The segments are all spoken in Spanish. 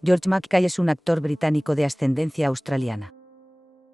George Mackay es un actor británico de ascendencia australiana.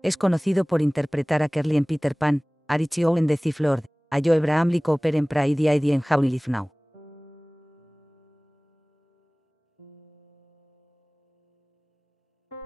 Es conocido por interpretar a Curly en Peter Pan, a Richie Owen de Thief Lord, a Joe Bramley Cooper en Pride Eddie en How We Live Now.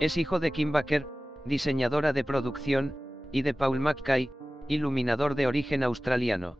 Es hijo de Kim Baker, diseñadora de producción, y de Paul Mackay, iluminador de origen australiano.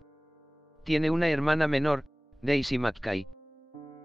Tiene una hermana menor, Daisy Mackay.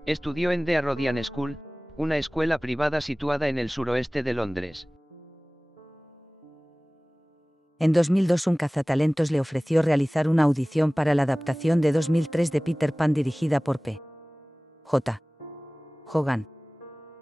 Estudió en The Arrodian School, una escuela privada situada en el suroeste de Londres. En 2002 un cazatalentos le ofreció realizar una audición para la adaptación de 2003 de Peter Pan dirigida por P. J. Hogan.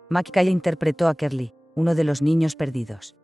Mackay interpretó a Curly, uno de los niños perdidos.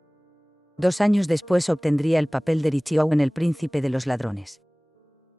Dos años después obtendría el papel de Richie en El Príncipe de los Ladrones.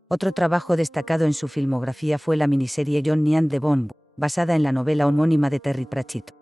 Otro trabajo destacado en su filmografía fue la miniserie John Nian de Bond, basada en la novela homónima de Terry Pratchett.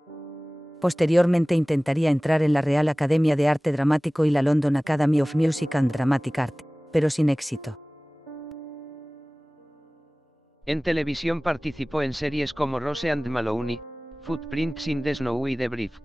Posteriormente intentaría entrar en la Real Academia de Arte Dramático y la London Academy of Music and Dramatic Art, pero sin éxito. En televisión participó en series como Rose and Maloney, Footprints in the Snow y The Brief.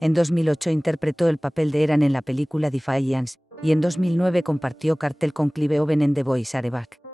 En 2008 interpretó el papel de Eran en la película Defiance, y en 2009 compartió cartel con Clive Owen en The Voice Areback.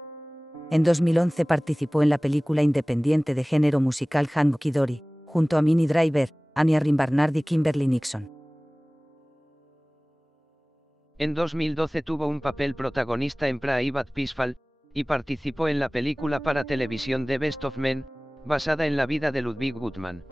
En 2011 participó en la película independiente de género musical Hank Dory, junto a Minnie Driver, Anya Rimbarnard y Kimberly Nixon. En 2012 tuvo un papel protagonista en Private Peaceful, y participó en la película para televisión The Best of Men, basada en la vida de Ludwig Gutmann.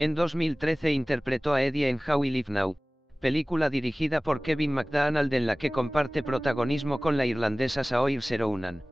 En 2013 interpretó a Eddie en How We Live Now, película dirigida por Kevin McDonald en la que comparte protagonismo con la irlandesa Saoirse Serounan.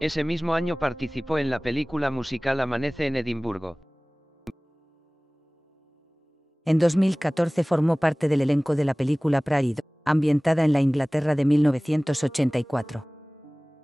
Ese mismo año participó en la película musical Amanece en Edimburgo. En 2014 formó parte del elenco de la película Pride, ambientada en la Inglaterra de 1984.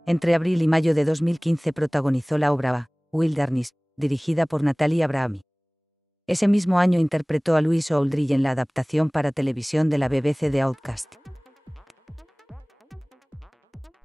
Entre abril y mayo de 2015 protagonizó la obra Wilderness, dirigida por Natalie Abrahami. Ese mismo año interpretó a Louis Aldridge en la adaptación para televisión de la BBC de Outcast.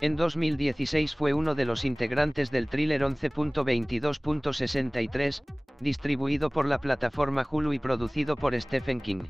En 2016 fue uno de los integrantes del thriller 11.22.63, distribuido por la plataforma Hulu y producido por Stephen King.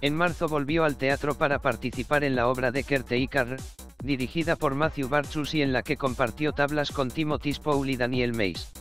En marzo volvió al teatro para participar en la obra de Carr, dirigida por Matthew Barchus y en la que compartió tablas con Timothy Spall y Daniel Mays.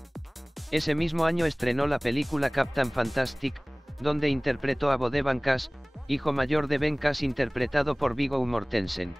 Ese mismo año estrenó la película Captain Fantastic, donde interpretó a Bodevan Cass, hijo mayor de Ben Cass interpretado por Viggo Mortensen.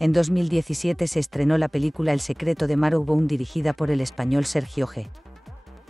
En 2017 se estrenó la película El secreto de Marrowbone dirigida por el español Sergio G.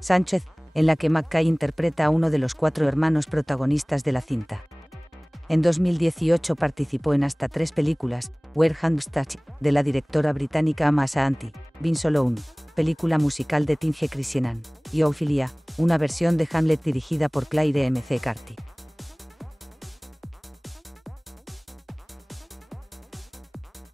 Sánchez, en la que Mackay interpreta a uno de los cuatro hermanos protagonistas de la cinta. En 2018 participó en hasta tres películas, Where Hands Touch, de la directora británica Amasa Anti, Vince Alone, película musical de Tinge Christianan, y Ophelia, una versión de Hamlet dirigida por Claire M. C. Carty.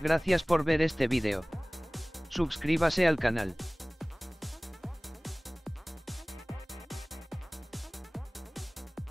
Gracias por ver este vídeo. Suscríbase al canal.